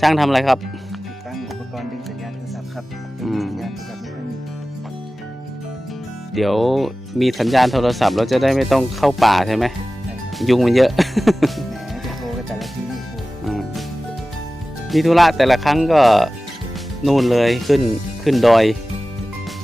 ช่างทำอะไรครับ ติดตั้งอุปกรณ์ดึงสัญญาณโทรศัพท์ครับอืม สัญญาณโทรศัพท์ไม่ค่อยมีเดี๋ยวมีสัญญาณโทรศัพท์เราจะได้ไม่ต้องเข้าป่าใช่ไหมใช่ครับยุงมันเยอะแหมจะโทรกันแต่ละทีนี่โอ้โหอืมมีธุระแต่ละครั้งก็นู่นเลยขึ้นขึ้นดอย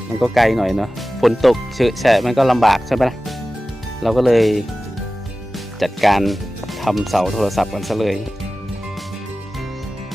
มันก็ไกลหน่อยเนาะฝนตกเฉอะแฉะมันก็ลำบากใช่ไหมล่ะเราก็เลยจัดการทำเสาโทรศัพท์กันซะเลย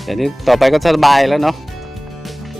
เดี๋ยวนี้ต่อไปก็สบายแล้วเนาะ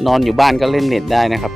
นอนอยู่บ้านก็เล่นเน็ตได้นะครับ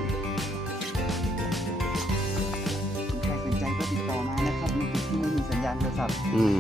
ใครสนใจก็ติดต่อมานะครับในจุดที่ไม่มีสัญญาณโทรศัพท์อืม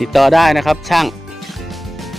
ติดต่อได้นะครับ ช่าง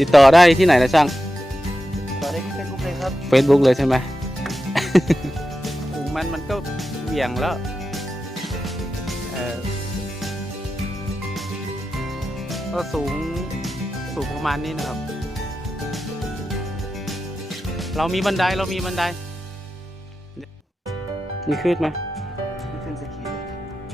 ติดต่อได้ที่ไหนนะช่างต่อได้ที่เฟซบุ๊กเลยครับ Facebook เลยใช่ไหมหูมันมันก็เหวี่ยงแล้วเออก็สูง สูงประมาณนี้นะครับ เรามีบันไดเรามีบันไดมีขึ้นไหมไม่ขึ้นสกีเลย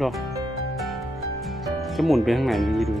หรอจะหมุนไปทางไหนมีดู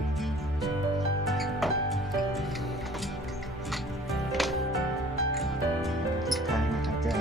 ทิศทางเนี่ยอาจจะ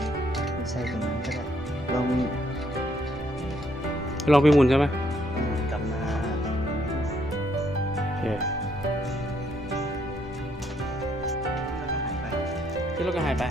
ไม่ใช่ตรงนั้นก็ได้ลองลองไปหมุนใช่ไหมเอ่อกลับมาโอเค ที่เราก็หายไป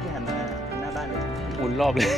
ที่หันมาหน้าบ้านเลยหมุนรอบเลย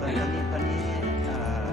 ตอนนี้ตอนนี้เอ่อ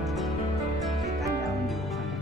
ไอ้ก้านยาวมันอยู่ข้างใน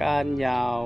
การยาว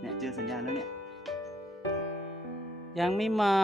เนี่ยเจอสัญญาณแล้วเนี่ยยังไม่มา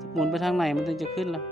จะหมุนไปทางไหนมันถึงจะขึ้นล่ะ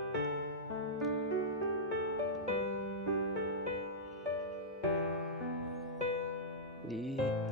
ดี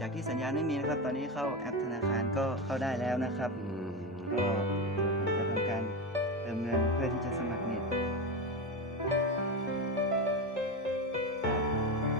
จากที่สัญญาณไม่มีนะครับ ตอนนี้เข้าแอปธนาคารก็เข้าได้แล้วนะครับอืมก็ผมจะทำการเติมเงินเพื่อที่จะสมัครเน็ตก็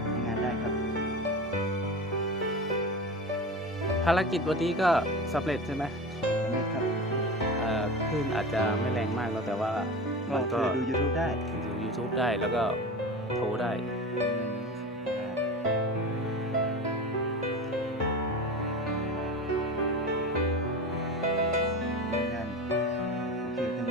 ใช้งานได้ครับ ภารกิจวันนี้ก็สำเร็จใช่ไหมสำเร็จครับเอ่อคลื่นอาจจะไม่แรงมากแล้วแต่ว่าก็มันคืก็อดู YouTube ได้ ดู YouTube ได้แล้วก็โทรได้ง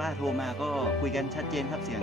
ป้าโทรมาก็คุยกันชัดเจนครับเสียง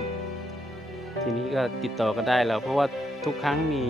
ทีนี้ก็ติดต่อกันได้แล้ว เพราะว่าทุกครั้งมี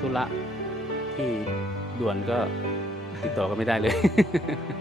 ธุระที่ด่วนก็ติดต่อกันไม่ได้เลย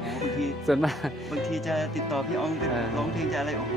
โอ้บางทีส่วนมาก บางทีจะติดต่อพี่อองไปเออ ร้องเพลงจะอะไรโอ้โห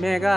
แม่ก็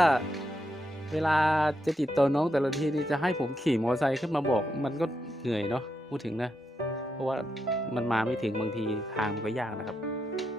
เวลาจะติดต่อน้องแต่ละทีนี่จะให้ผมขี่มอเตอร์ไซค์ขึ้นมาบอก มันก็เหนื่อยเนาะพูดถึงนะ เพราะว่ามันมาไม่ถึงบางทีทางมันก็ยากนะครับ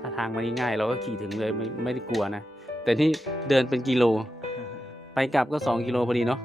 ถ้าทางมันง่ายๆเราก็ขี่ถึงเลยไม่ไม่ได้กลัวนะ แต่นี่เดินเป็นกิโล ไปกลับก็สองกิโลพอดีเนาะ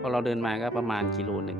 พอเราเดินมาก็ประมาณกิโลหนึ่ง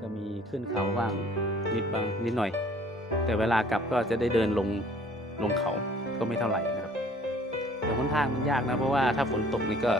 ก็มีขึ้นเขาบ้างนิดบางนิดหน่อย แต่เวลากลับก็จะได้เดินลงลงเขาก็ไม่เท่าไหร่นะครับ แต่หนทางมันยากนะเพราะว่าถ้าฝนตกนี่ก็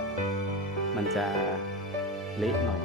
มันจะเละหน่อย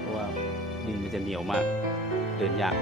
เพราะว่าดินมันจะเหนียวมากเดินยาก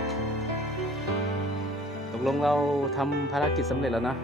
ตกลงเราทำภารกิจสำเร็จแล้วนะ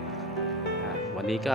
วันนี้ก็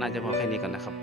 น่าจะพอแค่นี้ก่อนนะครับ